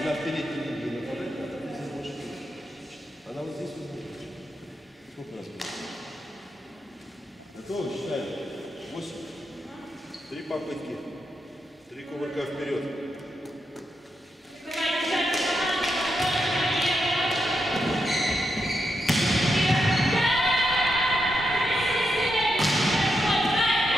Она в передней линии нападает, а там здесь больше Она вот здесь вот. Сколько раз будет? Готовы? Считаем. Восемь. Три попытки. Три кувырка вперед.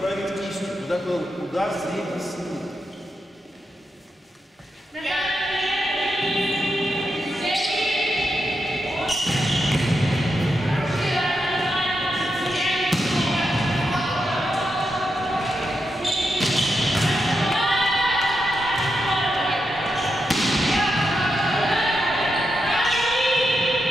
Направить кистью. Куда удар средний силы.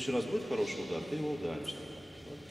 Следующий раз будет хороший удар, ты его ударишь.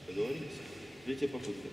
Договорились? Третья попытка.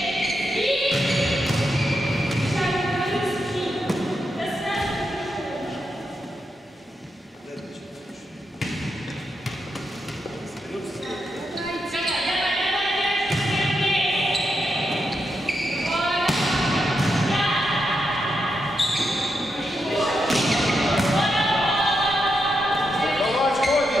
Давай, входим!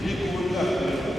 Три кувырка вперед.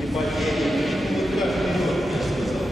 Не падение, три кувырка вперед, я сказал.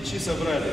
Мячи собрали.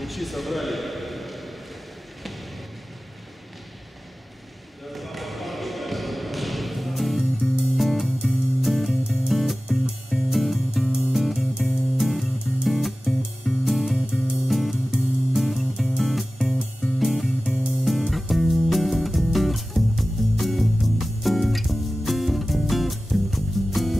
Мячи собрали.